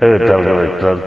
Evet arkadaşlar.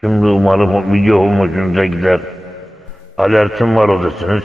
Şimdi umarım video hoşunuza gider. Alertim var odasınız.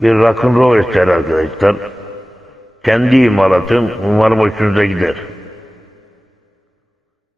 Bir rock'n'roll eseri arkadaşlar. Kendi imalatım. Umarım hoşunuza gider.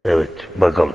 Evet bakalım.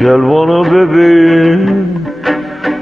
Gel bana bebeğim,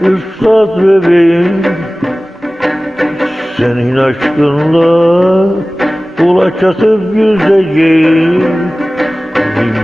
üstad bebeğim Senin aşkınla kula çatıp yüzeceğim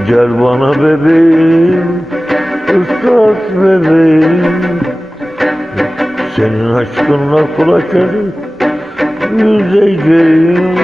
Gel bana bebeğim, üstad bebeğim Senin aşkınla kula çatıp yüzeceğim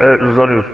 Evet uzanıyoruz.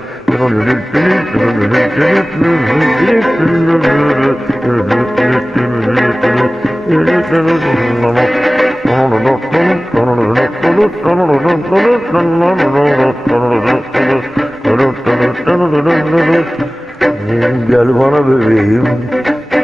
Gel bana bebeğim,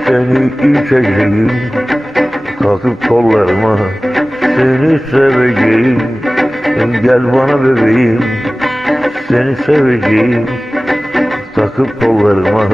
seni içeceğim, kalkıp kollarıma seni seveceğim. Gel bana bebeğim, seni seveceğim, takıp kollarıma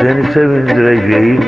seni sevindireceğim.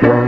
Dun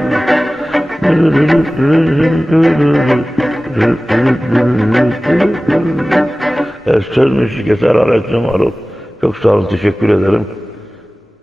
Söz müzik eser Alaaddin Maruf. Çok sağ olun, teşekkür ederim.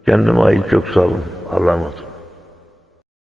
Kendime ait çok sağ olun. Allah'a emanet.